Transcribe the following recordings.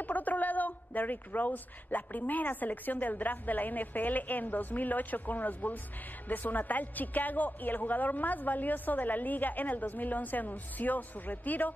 Y por otro lado, Derrick Rose, la primera selección del draft de la NFL en 2008 con los Bulls de su natal Chicago y el jugador más valioso de la liga en el 2011 anunció su retiro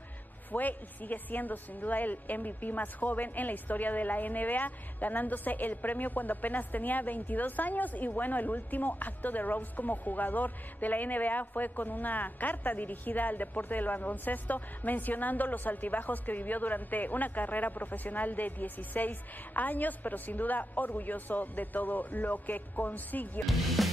fue y sigue siendo sin duda el MVP más joven en la historia de la NBA, ganándose el premio cuando apenas tenía 22 años y bueno, el último acto de Rose como jugador de la NBA fue con una carta dirigida al deporte del baloncesto mencionando los altibajos que vivió durante una carrera profesional de 16 años, pero sin duda orgulloso de todo lo que consiguió.